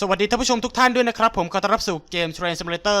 สวัสดีท่านผู้ชมทุกท่านด้วยนะครับ ผมขอต้อนรับสู่เกม Train Simulator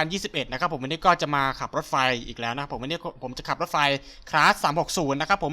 2021 นะครับผมวันนี้ก็จะมาขับรถไฟอีกแล้วนะผมวันนี้ผมจะขับรถไฟคลาส 360 นะครับผม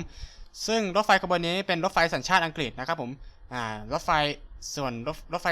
ซึ่งรถไฟขบวนนี้เป็นรถไฟสัญชาติอังกฤษนะครับผมอ่ารถไฟส่วนรถรถไฟ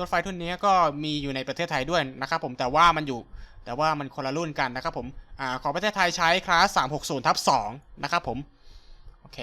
รถไฟทุนนี้ก็มีอยู่ในประเทศไทยด้วยนะครับผมแต่ว่ามันอยู่แต่ว่ามันคนละรุ่นกันนะครับผมอ่าของประเทศไทยใช้คลาส 360ทับ2นะครับผมโอเค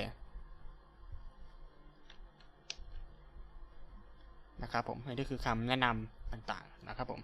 นะครับผมนี่คือคำแนะนำต่างๆนะครับผม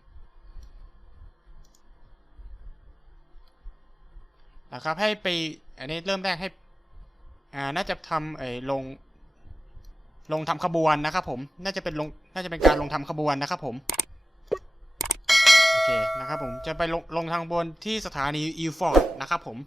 นะครับให้ไปอันนี้เริ่มแรกให้อ่าน่าจะทำไอ้ลงลงทำขบวนนะครับผม น่าจะเป็นลง น่าจะเป็นการลงทำขบวนนะครับผม โอเคนะครับผม จะไปลงลงทางบนที่สถานีอีฟอร์ดนะครับผม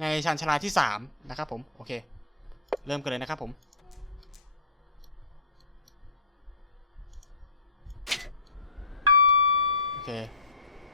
ในชานชลาที่สามนะครับผม โอเค เริ่มกันเลยนะครับผม โอ เค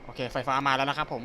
โอเค ไฟฟ้ามาแล้วนะครับผม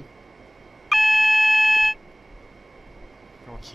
โอเค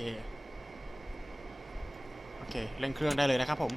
โอเค เร่งเครื่องได้เลยนะครับผม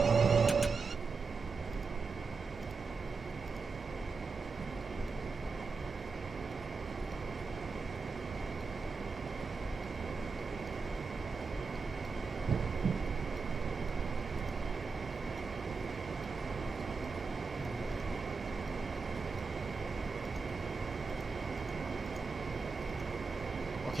เค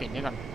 ปิดนี่ก่อน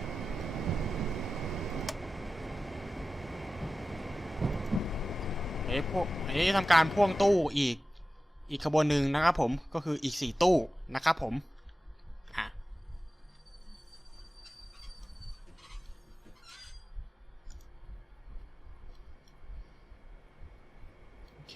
อ้พวกอันนี้ทำการพ่วงตู้อีกอีกขบวนหนึ่งนะครับผมก็คืออีกสี่ตู้นะครับผมอะโอเค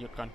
หยุดก่อน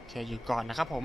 โอ เคหยุดก่อนนะครับผม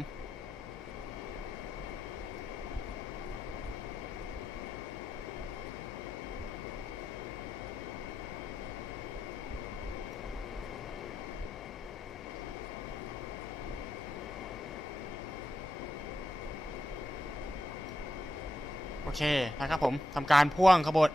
โอเคนะครับผมทำการพ่วงขบวน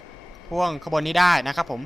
พ่วงขบวนนี้ได้นะครับผม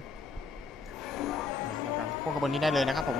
พ่วงขบวนนี้ได้เลยนะครับผม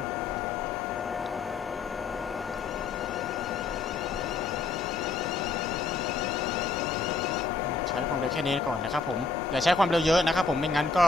ใช้ความเร็วแค่นี้ก่อนนะครับผมอย่าใช้ความเร็วเยอะนะครับผมไม่งั้นก็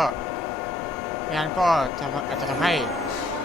ไม่งั้นก็จะอาจจะทำให้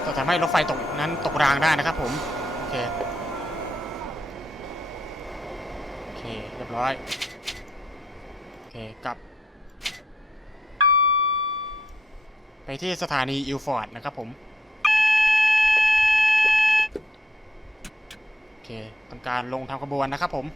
จะทำให้รถไฟตกนั้นตกรางได้นะครับผมโอเคโอเคเรียบร้อยโอเคกลับ ไปที่สถานีอิลฟอร์ดนะครับผมโอเคทำการลงทำขบวนนะครับผม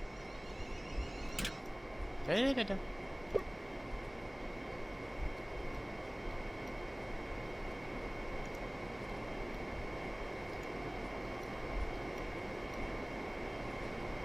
เดี๋ยวเดี๋ยวเดี๋ยว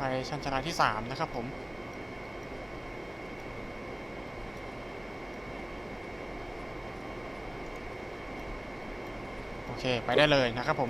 ไปชั้นชาลาที่สามนะครับผมโอเค ไปได้เลยนะครับผม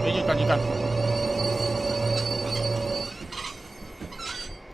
เฮ้ยหยุดก่อนหยุก่อน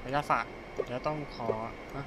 ระยะฝากเดี๋ยวต้องขอฮะ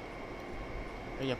อย่า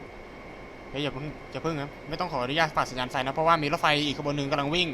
เฮ้อย่าเพิ่งอย่าเพิ่งครับไม่ต้องขออนุญาตฝากสัญญาณไฟนะเพราะว่ามีรถไฟอีกขบวนหนึ่งกำลังวิ่ง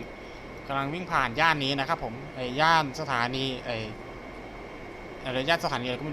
กำลังวิ่งผ่านย่านนี้นะครับผมไอ้ย่านสถานีไอ้อะไรย่านสถานีอะไรก็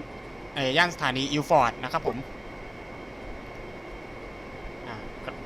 ไอ้ย่านสถานีอิลฟอร์ดนะครับผม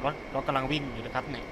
รถรถกำลังวิ่งอยู่นะครับเนี่ย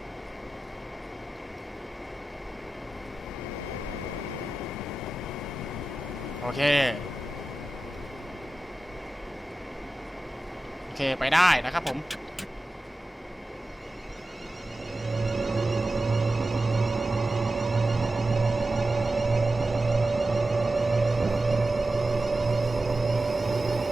โอเค โอเค ไปได้นะครับผม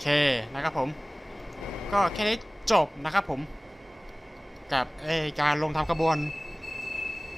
เคนะครับผม ก็แค่นี้จบนะครับผม กับการลงทำขบวน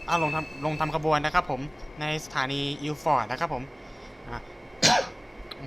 อ่าลงทำลงทำขบวนนะครับผมในสถานีอิลฟอร์ดนะครับผมอ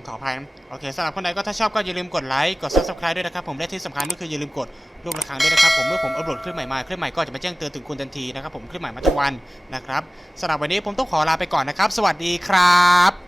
ขออภัยนะโอเคสำหรับคนใดก็ถ้าชอบก็อย่าลืมกดไลค์กด subscribe ด้วยนะครับผมและที่สำคัญก็คืออย่าลืมกดรูประฆังด้วยนะครับผมเมื่อผมอัปโหลดคลิปใหม่มาคลิปใหม่ก็จะมาแจ้งเตือนถึงคุณทันทีนะครับผมคลิปใหม่มาทุกวันนะครับสำหรับวันนี้ผมต้องขอลาไปก่อนนะครับ สวัสดีครับ